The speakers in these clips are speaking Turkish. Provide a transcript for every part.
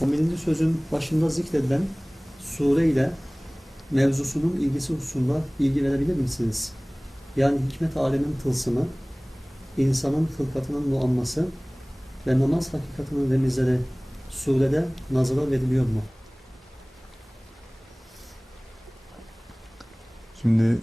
O birinci sözün başında zikredilen sure ile mevzusunun ilgisi hususunda bilgi verebilir misiniz? Yani hikmet alemin tılsımı, insanın hılkatının muamması ve namaz hakikatinin remizleri surede nazara veriliyor mu? Şimdi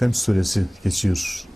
Şems suresi geçiyor.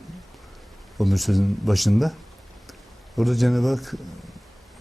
11 sözün başında. Orada Cenab-ı Hak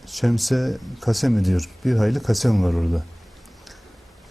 Şems'e kasem ediyor. Bir hayli kasem var orada.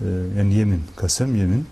Ee, yani yemin, kasem yemin.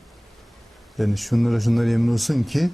Yani şunlara şunlara yemin olsun ki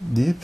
deyip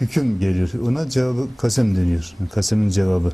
hüküm geliyor. Ona cevabı kasem deniyor. Kasemin cevabı.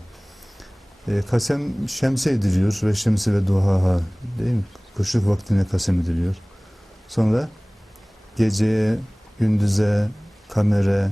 Ee, kasem şemse ediliyor ve şemsi ve duhaha değil mi? Kuşluk vaktine kasem ediliyor. Sonra geceye, gündüze, kamere,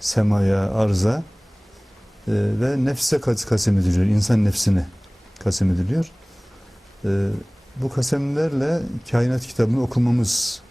semaya, arza ve nefse kas- kasem ediliyor. İnsan nefsine kasem ediliyor. E, bu kasemlerle kainat kitabını okumamız,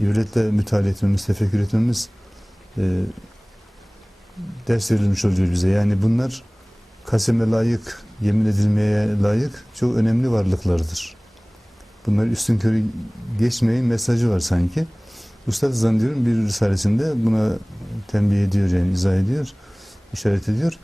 ibretle müteala etmemiz, tefekkür etmemiz e, ders verilmiş oluyor bize. Yani bunlar kaseme layık, yemin edilmeye layık çok önemli varlıklardır. Bunlar üstün körü geçmeyin mesajı var sanki. Üstad zannediyorum bir risalesinde buna tembih ediyor yani izah ediyor, işaret ediyor.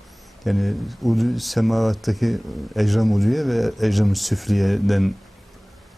Yani ulu semavattaki ecram uluye ve ecram süfliyeden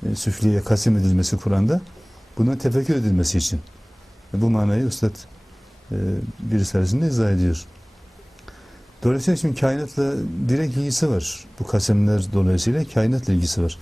e, süfliye kasim edilmesi Kur'an'da buna tefekkür edilmesi için. Bu manayı Üstad e, bir risalesinde izah ediyor. Dolayısıyla şimdi kainatla direkt ilgisi var. Bu kasemler dolayısıyla kainatla ilgisi var.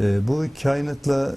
E, bu kainatla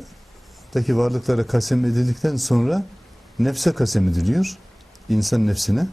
daki varlıklara kasem edildikten sonra nefse kasem ediliyor. İnsan nefsine.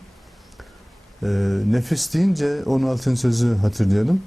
E, nefis deyince 16. sözü hatırlayalım.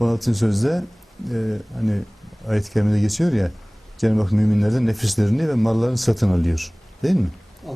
16. sözde e, hani ayet-i kerimede geçiyor ya Cenab-ı Hak müminlerden nefislerini ve mallarını satın alıyor. Değil mi?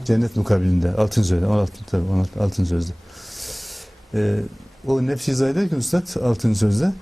Cennet mukabilinde. Altın sözde. 16, tabii 16, altın sözde. Ee, o nefs izah ederken Üstad altın sözde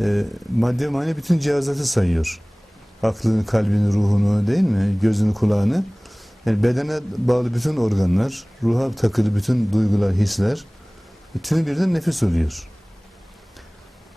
e, madde manevi bütün cihazatı sayıyor. Aklını, kalbini, ruhunu değil mi? Gözünü, kulağını. Yani bedene bağlı bütün organlar, ruha takılı bütün duygular, hisler tümü birden nefis oluyor.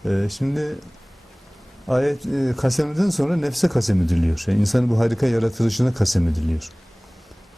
Ee, şimdi ayet e, kasemeden sonra nefse kasem ediliyor. Yani insanın bu harika yaratılışına kasem ediliyor.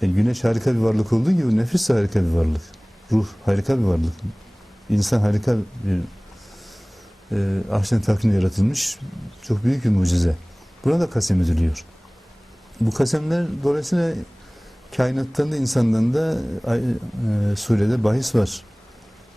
Yani güneş harika bir varlık olduğu gibi nefis de harika bir varlık. Ruh harika bir varlık. İnsan harika bir e, ahsen takvimle yaratılmış çok büyük bir mucize. Buna da kasem ediliyor. Bu kasemler dolayısıyla kainattan da insandan da e, surede bahis var.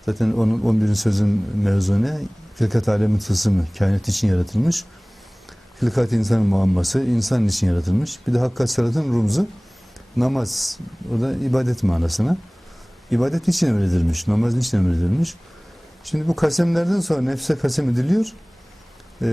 Zaten onun 11. sözün mevzu ne? Hilkat alemin tılsımı kainat için yaratılmış. Hilkat insanın muamması insan için yaratılmış. Bir de hakkat salatın rumzu namaz. O da ibadet manasına. İbadet için emredilmiş, namaz için emredilmiş. Şimdi bu kasemlerden sonra nefse kasem ediliyor. Ee,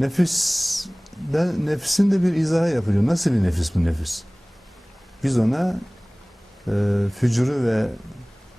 nefis de, nefsin de bir izahı yapılıyor. Nasıl bir nefis bu nefis? Biz ona e, fücuru ve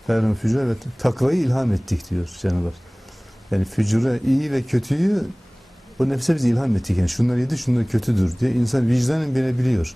ferun fücuru ve takvayı ilham ettik diyor Cenab-ı Hak. Yani fücura iyi ve kötüyü o nefse biz ilham ettik. Yani şunlar iyiydi, şunlar kötüdür diye insan vicdanen bilebiliyor.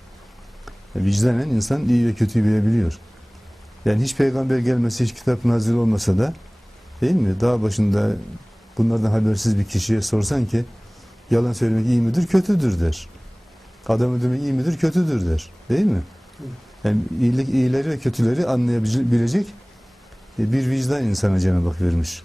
Yani vicdanen insan iyi ve kötüyü bilebiliyor. Yani hiç peygamber gelmesi, hiç kitap nazil olmasa da değil mi? Dağ başında bunlardan habersiz bir kişiye sorsan ki yalan söylemek iyi midir, kötüdür der. Adam öldürmek iyi midir, kötüdür der. Değil mi? Yani iyilik, iyileri ve kötüleri anlayabilecek bir vicdan insana Cenab-ı Hak vermiş.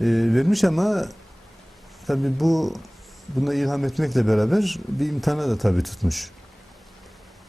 Ee, vermiş ama tabi bu buna ilham etmekle beraber bir imtihana da tabi tutmuş.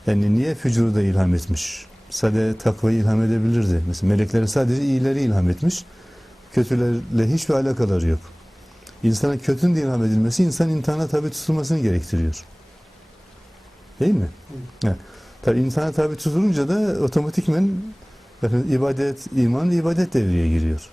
Yani niye fücuru da ilham etmiş? Sadece takvayı ilham edebilirdi. Mesela meleklere sadece iyileri ilham etmiş. Kötülerle hiçbir alakaları yok. İnsana kötünün de ilham edilmesi insan imtihana tabi tutulmasını gerektiriyor. Değil mi? Evet. Tabi insana tabi tutulunca da otomatikmen bakın, ibadet, iman ibadet devreye giriyor.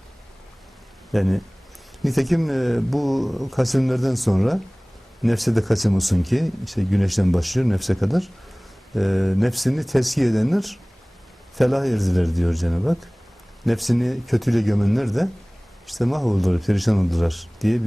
Yani nitekim e, bu kasimlerden sonra nefse de kasim olsun ki işte güneşten başlıyor nefse kadar e, nefsini teskiye edenler felah erdiler diyor Cenab-ı Hak. Nefsini kötüyle gömenler de işte mahvoldular, perişan oldular diye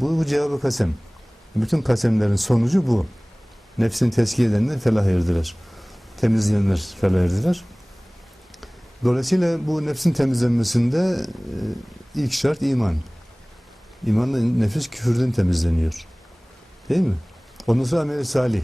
bu, bu cevabı kasem. Bütün kasemlerin sonucu bu. Nefsini teskiye edenler felah erdiler. Temizleyenler felah erdiler. Dolayısıyla bu nefsin temizlenmesinde e, ilk şart iman. İmanla nefis küfürden temizleniyor. Değil mi? Ondan sonra amel-i salih.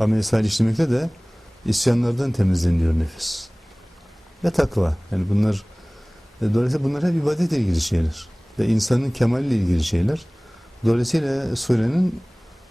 Amel-i salih işlemekle de isyanlardan temizleniyor nefis. Ve takva. Yani bunlar e, dolayısıyla bunlar hep ibadetle ilgili şeyler. Ve insanın kemaliyle ilgili şeyler. Dolayısıyla surenin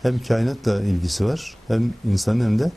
hem kainatla ilgisi var, hem insanın hem de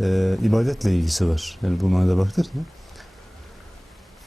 e, ibadetle ilgisi var. Yani bu manada baktık mı?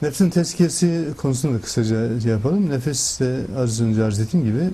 Nefsin tezkiyesi konusunu da kısaca yapalım. Nefis de az önce arz ettiğim gibi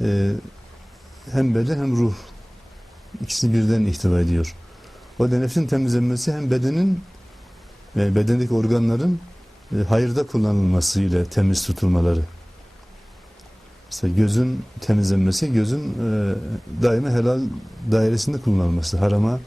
e, hem beden hem ruh ikisini birden ihtiva ediyor. O da nefsin temizlenmesi hem bedenin ve bedendeki organların e, hayırda kullanılması ile temiz tutulmaları. Mesela gözün temizlenmesi, gözün e, daima helal dairesinde kullanılması, harama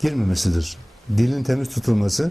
girmemesidir. Dilin temiz tutulması,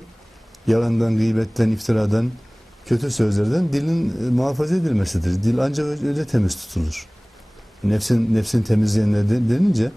yalandan, gıybetten, iftiradan, kötü sözlerden dilin e, muhafaza edilmesidir. Dil ancak öyle temiz tutulur. Nefsin nefsin temizleyenler de- denince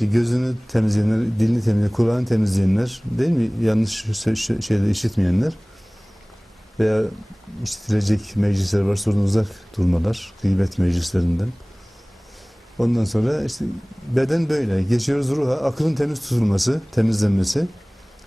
gözünü temizleyenler, dilini temizleyenler, kulağını temizleyenler değil mi? Yanlış şeyde işitmeyenler veya işitilecek meclisler varsa oradan uzak durmalar, gıybet meclislerinden. Ondan sonra işte beden böyle. Geçiyoruz ruha, aklın temiz tutulması, temizlenmesi,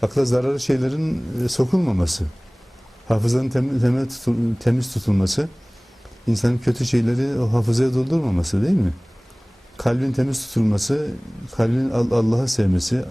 akla zararlı şeylerin e, sokulmaması, hafızanın tem- tutul- temiz tutulması, insanın kötü şeyleri o hafızaya doldurmaması değil mi? Kalbin temiz tutulması, kalbin Al- Allah'ı sevmesi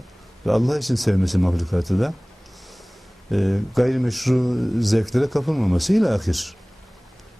ve Allah için sevmesi mahlukatı da e, gayrimeşru zevklere kapılmaması ile ahir.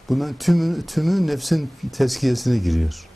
Bunların tümü, tümü nefsin tezkiyesine giriyor.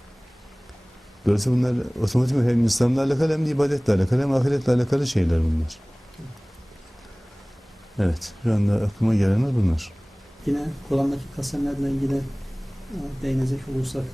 Dolayısıyla bunlar otomatik hem İslam'la alakalı hem de ibadetle alakalı hem ahiretle alakalı şeyler bunlar. Evet, şu anda aklıma gelenler bunlar. Yine Kur'an'daki kasemlerle ilgili e, değinecek olursak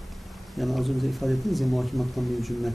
yani az önce ifade ettiniz ya muhakimattan bir cümle.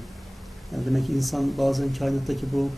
Yani demek ki insan bazen kainattaki bu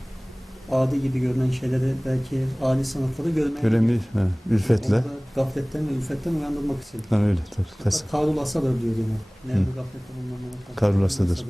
adi gibi görünen şeyleri belki âli sanatları görmeye Göremi ha, ülfetle. Onu da gafletten ve ülfetten uyandırmak için. Ha, öyle tabii. Kas- Karul Asadır diyor yine. Nerede Hı. gaflette bulunanlara Karul Asadır.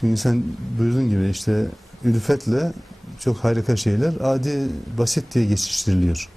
Şimdi sen buyurduğun gibi işte ülfetle çok harika şeyler adi basit diye geçiştiriliyor.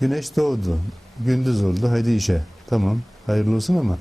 Güneş doğdu. Gündüz oldu. Haydi işe. Tamam. Hayırlı olsun ama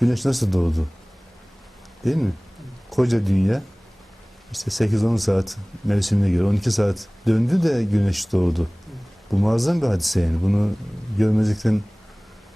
güneş nasıl doğdu? Değil mi? Koca dünya işte 8-10 saat mevsimine göre 12 saat döndü de güneş doğdu. Bu muazzam bir hadise yani. Bunu görmezlikten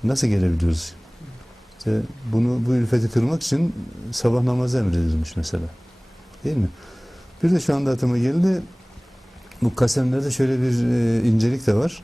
nasıl gelebiliyoruz? İşte bunu bu ülfeti kırmak için sabah namazı emredilmiş mesela. Değil mi? Bir de şu anda aklıma geldi. Bu kasemlerde şöyle bir e, incelik de var.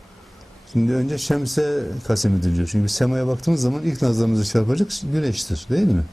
Şimdi önce şemse kasem ediliyor. Çünkü semaya baktığımız zaman ilk nazarımızı çarpacak güneştir. Değil mi?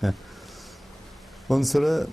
He. Ondan sonra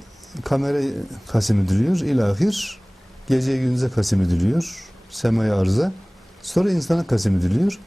kamera kasem ediliyor. İlahir geceye gündüze kasem ediliyor. Semaya arza. Sonra insana kasem ediliyor.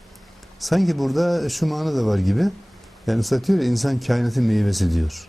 Sanki burada şu mana da var gibi. Yani Üstad diyor ya insan kainatın meyvesi diyor.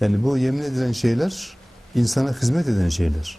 Yani bu yemin edilen şeyler insana hizmet eden şeyler.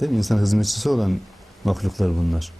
Değil mi? İnsan hizmetçisi olan mahluklar bunlar.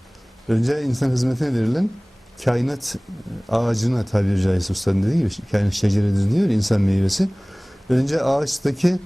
Önce insan hizmetine verilen kainat ağacına tabiri caizse Ustad'ın dediği gibi kainat şeceredir diyor insan meyvesi. Önce ağaçtaki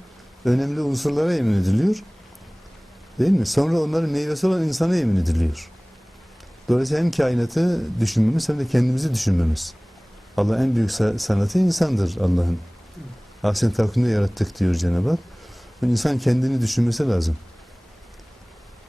önemli unsurlara yemin ediliyor. Değil mi? Sonra onların meyvesi olan insana yemin ediliyor. Dolayısıyla hem kainatı düşünmemiz hem de kendimizi düşünmemiz. Allah en büyük sa- sanatı insandır Allah'ın. Ahsen takvimde yarattık diyor Cenab-ı Hak. İnsan kendini düşünmesi lazım.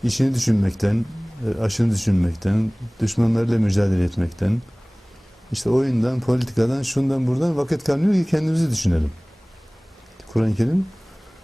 İşini düşünmekten, e, aşını düşünmekten, düşmanlarıyla mücadele etmekten, işte oyundan, politikadan, şundan buradan vakit kalmıyor ki kendimizi düşünelim. Kur'an-ı Kerim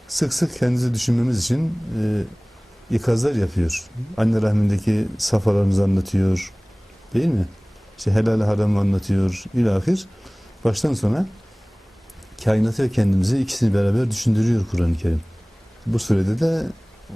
sık sık kendimizi düşünmemiz için e, ikazlar yapıyor. Anne rahmindeki safhalarımızı anlatıyor. Değil mi? İşte helal haramı anlatıyor. İlahir. Baştan sona kainatı ve kendimizi ikisini beraber düşündürüyor Kur'an-ı Kerim. Bu surede de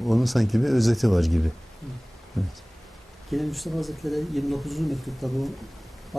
onun sanki bir özeti var gibi. Yine Mustafa Hazretleri 29. mektupta bu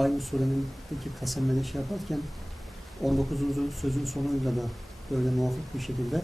aynı surenindeki kasemleri şey yaparken 19. sözün sonuyla da böyle muvafık bir şekilde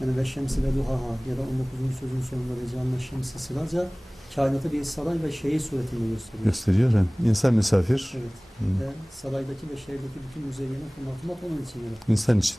yani ve şemsi ve duhaha ya da 19. sözün sonunda ve canlı şemsi sırayla kainatı bir saray ve şehir suretinde gösteriyor. Gösteriyor. hem İnsan misafir. Evet. Hı. Ve saraydaki ve şehirdeki bütün müzeyyene kumatmat onun için yaratıyor. İnsan için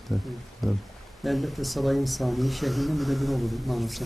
de. Elbette sarayın saniye şehrinde müdebir olur manası.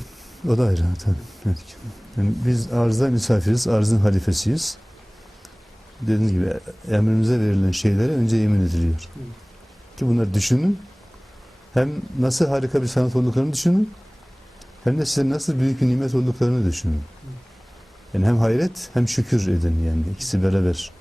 O da ayrı tabii. Evet. Yani biz arzda misafiriz, arzın halifesiyiz. Dediğiniz gibi emrimize verilen şeylere önce yemin ediliyor. Ki bunları düşünün. Hem nasıl harika bir sanat olduklarını düşünün. Hem de size nasıl büyük bir nimet olduklarını düşünün. Yani hem hayret hem şükür edin yani ikisi beraber.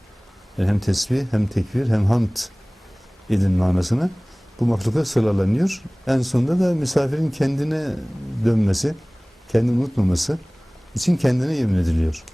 Yani hem tesbih hem tekbir hem hamd edin manasına. Bu mahluklar sıralanıyor. En sonunda da misafirin kendine dönmesi, kendini unutmaması için kendine yemin ediliyor.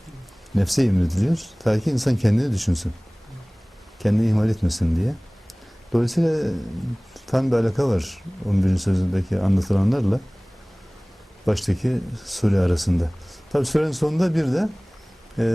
Nefse yemin ediliyor. Ta ki insan kendini düşünsün. Kendini ihmal etmesin diye. Dolayısıyla tam bir alaka var 11. sözündeki anlatılanlarla baştaki sure arasında. Tabi surenin sonunda bir de e,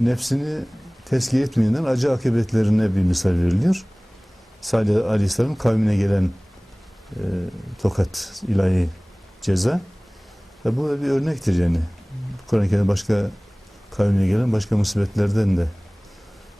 nefsini teskiye etmeyenlerin acı akıbetlerine bir misal veriliyor. Salih Aleyhisselam kavmine gelen e, tokat, ilahi ceza. Ve bu da bir örnektir yani. Kur'an-ı Kerim'de başka kavmine gelen başka musibetlerden de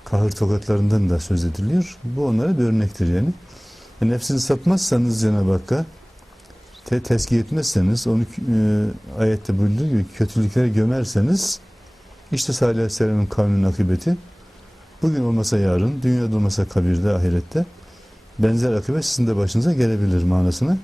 kahır tokatlarından da söz ediliyor. Bu onlara bir örnektir yani. E, nefsini satmazsanız Cenab-ı Hakk'a te tezkiye etmezseniz, onu e, ayette buyurduğu gibi kötülüklere gömerseniz işte Salih Aleyhisselam'ın kavminin akıbeti bugün olmasa yarın, dünyada olmasa kabirde, ahirette benzer akıbet sizin de başınıza gelebilir manasına.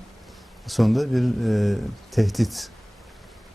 Sonunda bir e, tehdit.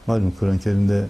Malum Kur'an-ı Kerim'de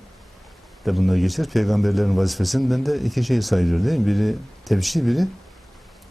de bunlar geçer. Peygamberlerin vazifesinden de iki şey sayılıyor değil mi? Biri tebşir, biri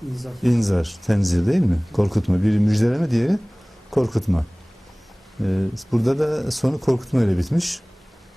İnzar. inzar, tenzir değil mi? Korkutma. Biri müjdeleme, diğeri korkutma. Ee, burada da sonu korkutma ile bitmiş.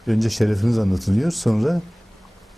Önce şerefiniz anlatılıyor. Sonra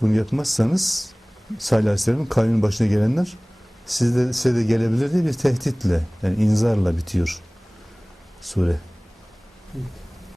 bunu yapmazsanız Salih Aleyhisselam'ın kavminin başına gelenler size de, size de gelebilir diye bir tehditle, yani inzarla bitiyor sure. Evet.